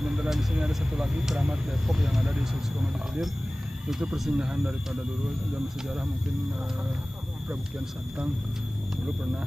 sementara di sini ada satu lagi keramat Depok yang ada di Sukamaju Hilir itu persinggahan daripada dulu zaman sejarah mungkin eh, Prabu Kian Santang dulu pernah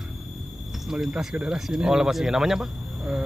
melintas ke daerah sini. Oh, lewat sini. Namanya apa? eh,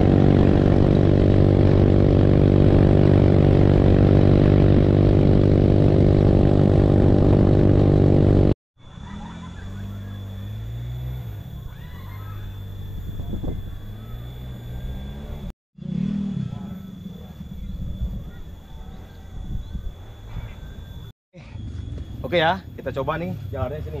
Oke ya, kita coba nih jalannya sini.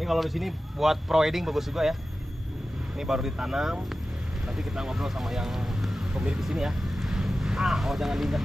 Ini kalau di sini buat pro wedding bagus juga ya. Ini baru ditanam. Nanti kita ngobrol sama yang pemilik di sini ya. Ah, oh jangan diinjak.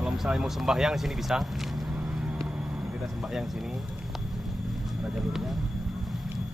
Kalau misalnya mau sembahyang sini bisa. Kita sembahyang sini. Ada jalurnya.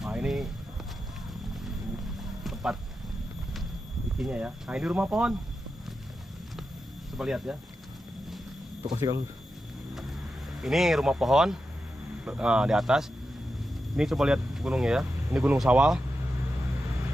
Nah ini tempat bikinnya ya. Nah ini rumah pohon. Coba lihat ya. Tuh kasih kalau. Ini rumah pohon nah, di atas. Ini coba lihat gunungnya ya. Ini Gunung Sawal.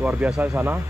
Luar biasa di sana.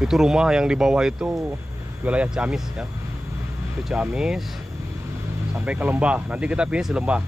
Itu rumah yang di bawah itu wilayah Ciamis ya. Itu Ciamis sampai ke lembah. Nanti kita finish di lembah.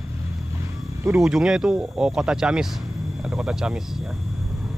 Itu di ujungnya itu oh, kota Ciamis. Atau kota Ciamis ya.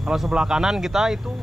Kalau sebelah kanan kita itu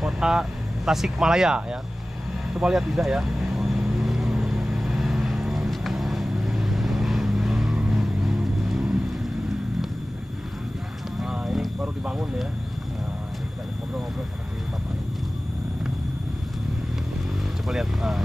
kota Tasikmalaya ya. Coba lihat tidak ya. Nah, ini baru dibangun ya. Nah, kita ngobrol-ngobrol si bapak. Coba lihat. Nah,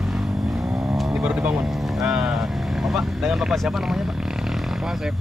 ini baru dibangun. Nah, bapak dengan bapak siapa namanya pak? Pak Asep.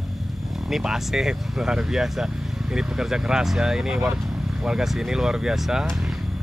Ini Pak Asep, luar biasa. Ini pekerja keras ya. Ini war- warga sini luar biasa.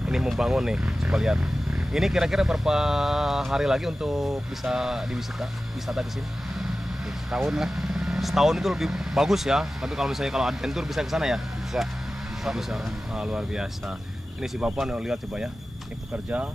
Ini membangun nih. Coba lihat. Ini kira-kira berapa hari lagi untuk bisa diwisata wisata ke sini? Setahun lah. Setahun itu lebih bagus ya. Tapi kalau misalnya kalau adventure bisa ke sana ya? Bisa. Bisa. Ah, luar biasa. Ini si bapak nih lihat coba ya. Ini pekerja.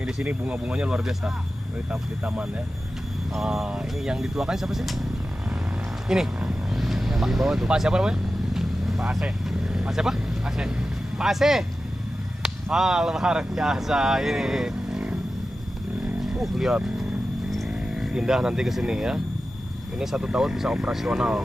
Ini di sini bunga-bunganya luar biasa. Di, tam- di taman ya. Ah, ini yang dituakan siapa sih? Ini. Yang di bawah tuh. Pak siapa namanya? Pak Asep. Pak siapa? Asep. Pak Ase. Ah, luar biasa ini. Uh, lihat. Indah nanti ke sini ya. Ini satu tahun bisa operasional.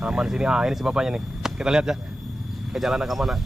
Aman sini. Ah, ini si bapaknya nih. Kita lihat ya. Ke jalan ke mana?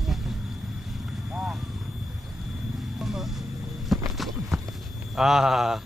Ah,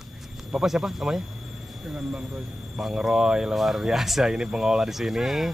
bapak siapa namanya? Dengan Bang Roy. Bang Roy luar biasa ini pengelola di sini.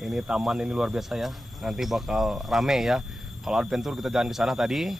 Ini taman ini luar biasa ya. Nanti bakal rame ya. Kalau adventure kita jalan ke sana tadi.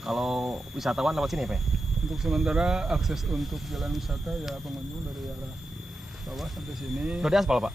Kalau wisatawan lewat sini ya, Pak? Untuk sementara akses untuk jalan wisata ya pengunjung dari arah bawah sampai sini. Udah di aspal, Pak?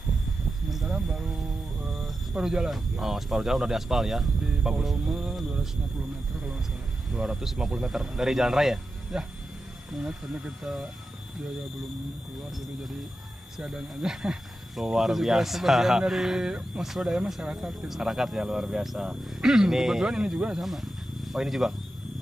Sementara baru eh, separuh jalan. Oh, separuh jalan udah di aspal ya. Di Bagus. volume 250 meter kalau nggak salah. 250 meter dari jalan raya. Ya, ingat karena kita biaya belum keluar jadi jadi seadanya aja. Luar Itu biasa. Sebagian dari swadaya masyarakat. Gitu. Masyarakat ya luar biasa. Ini Kebetulan ini juga sama. Oh, ini juga.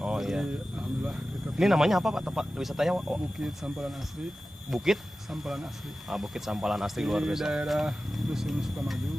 Oh Jadi, iya. Alhamdulillah kita Ini namanya apa, Pak? Tempat wisatanya oh, Bukit Sampalan Asri, Bukit Sampalan Asri. ah, Bukit Sampalan Asri Di luar biasa. daerah Dusun Sukamaju,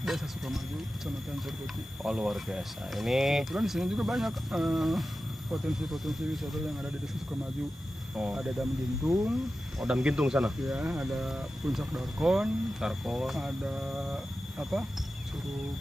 Desa Sukamaju, Kecamatan Cerpeti. Oh, luar biasa. Ini Kebetulan di sini juga banyak eh, potensi-potensi wisata yang ada di Desa Sukamaju. oh, Ada Dam Gintung, oh Dam Gintung sana. ya, ada Puncak Dorkon, Tarkon. ada apa? Curug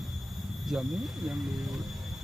Jami yang di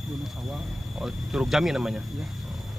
Gunung Sawah. Oh, Curug Jami namanya. Ya,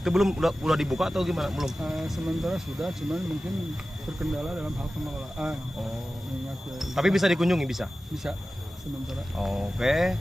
Itu belum udah, udah dibuka atau gimana? Belum. Eh, sementara sudah, cuman mungkin terkendala dalam hal pengelolaan. Oh. Mengingat ya, Tapi bisa dikunjungi bisa. bisa sementara. Oke.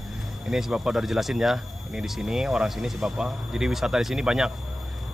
Ini si Bapak udah dijelasin ya. Ini di sini orang sini si Bapak. Jadi wisata di sini banyak.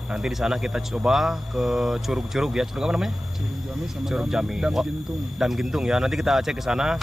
Nanti di sana kita coba ke curug-curug ya. Curug apa namanya? Curug Jami sama Curug Dam, Jami. Dam. Gintung. Dam Gintung ya. Nanti kita cek ke sana.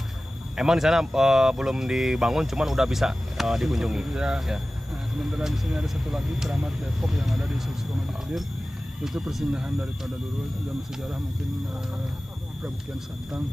Emang di sana eh, belum dibangun, cuman udah bisa eh, dikunjungi. Ya. Ya. Sementara di sini ada satu lagi keramat Depok yang ada di Hilir. itu persinggahan daripada dulu zaman sejarah mungkin eh, Prabu Kian Santang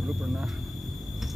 dulu pernah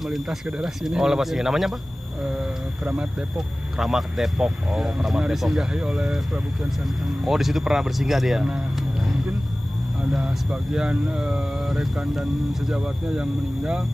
melintas ke daerah sini. Oh mungkin, sini. Namanya apa? eh, Keramat Depok Keramat Depok. Oh yang Keramat pernah Depok. disinggahi oleh Prabu Kian Santang. Oh di situ pernah bersinggah dia. Karena ya, mungkin ada sebagian eh, rekan dan sejawatnya yang meninggal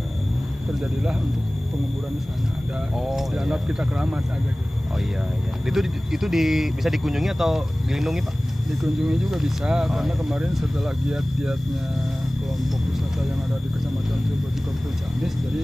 eh, terjadilah untuk penguburan di sana ada Oh, iya. kita keramat aja gitu Oh iya iya. Itu itu di, bisa dikunjungi atau dilindungi pak? dikunjungi juga bisa Oh, karena iya. kemarin setelah giat-giatnya kelompok wisata yang ada di kecamatan Cirebon di Kabupaten Ciamis jadi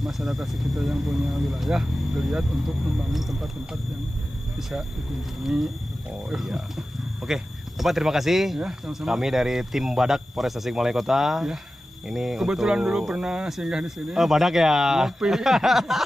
masyarakat sekitar yang punya wilayah geliat untuk membangun tempat-tempat yang bisa dikunjungi Oh iya. Oke, Bapak terima kasih. ya sama-sama Kami dari tim Badak Polres Tasikmalaya Kota. ya Ini kebetulan untuk- dulu pernah singgah di sini Oh Badak ya. ngopi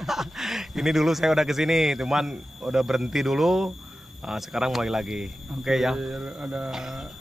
Ini dulu saya udah ke sini, cuman udah berhenti dulu. Ah, sekarang mulai lagi. Oke ya. Hampir ada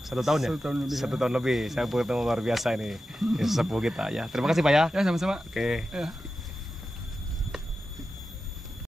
Satu tahun ya? satu tahun lebih Satu ya. tahun lebih. Saya bertemu luar biasa ini. Ini sesepuh kita ya. Terima kasih Pak ya. ya sama-sama Oke. ya